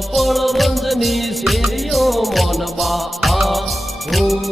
કપળ રંજની શેરીઓ મોનબા આ હું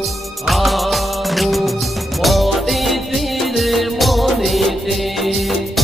આ હું મોટી તીરે મોની તી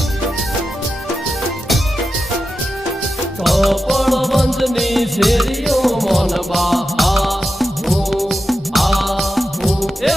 કપળ રંજની શેરીઓ મોનબા આ હું આ હું એ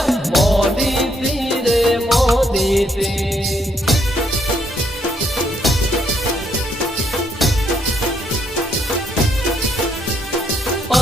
તીરે મોની તી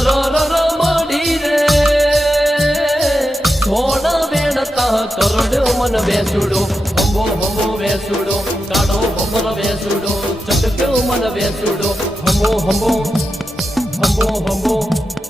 અરરર મળી રે સોના વેણતા કરડ્યો મન બેસુડો હંબો હંબો બેસુડો કાળો હંબલ બેસુડો ચટક્યો મન બેસુડો હંબો હંબો હંબો હંબો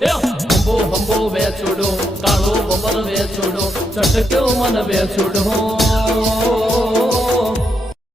એ હંબો હંબો બેસુડો કાળો હંબલ બેસુડો ચટક્યો મન બેસુડો